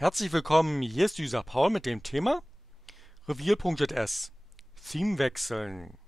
Herzlich willkommen, hier ist User Paul mit dem Thema Reveal.js Theme wechseln.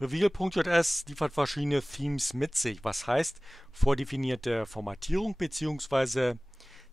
Reveal.js liefert verschiedene Themes mit sich, was heißt vordefinierte Formatierung bzw.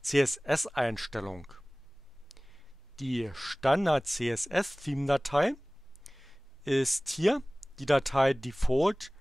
CSS-Einstellung. Die Standard CSS-Theme-Datei ist hier die Datei default.css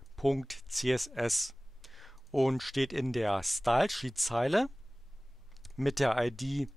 und steht in der Stylesheet-Zeile mit der ID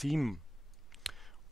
Theme.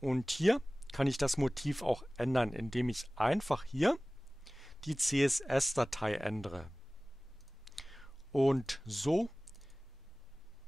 Und hier kann ich das Motiv auch ändern, indem ich einfach hier die CSS-Datei ändere. Und so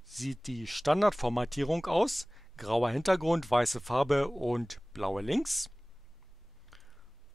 sieht die Standardformatierung aus. Grauer Hintergrund, weiße Farbe und blaue Links.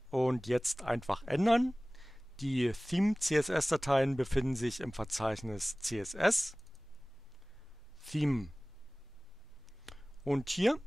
Und jetzt einfach ändern. Die Theme-CSS-Dateien befinden sich im Verzeichnis CSS. Theme. Und hier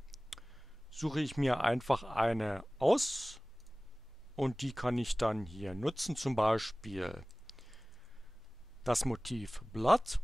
suche ich mir einfach eine aus. Und die kann ich dann hier nutzen, zum Beispiel das Motiv Blood,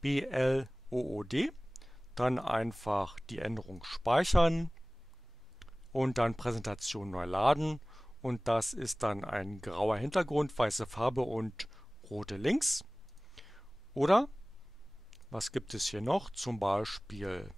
B-L-O-O-D, dann einfach die Änderung speichern. Und dann Präsentation neu laden. Und das ist dann ein grauer Hintergrund, weiße Farbe und rote Links. Oder, was gibt es hier noch? Zum Beispiel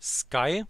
sky.css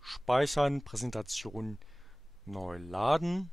speichern, Präsentation neu laden.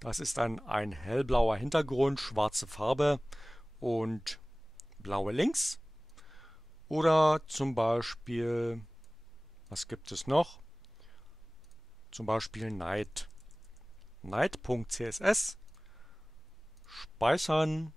Das ist dann ein hellblauer Hintergrund, schwarze Farbe und blaue Links. Oder zum Beispiel, was gibt es noch? Zum Beispiel Night. Night.css speichern,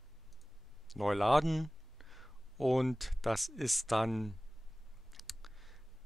neu laden und das ist dann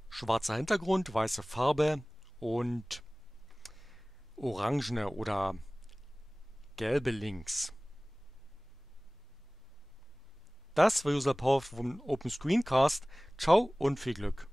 schwarzer Hintergrund, weiße Farbe und orangene oder gelbe Links. Das war User Power vom Open Screencast. Ciao und viel Glück.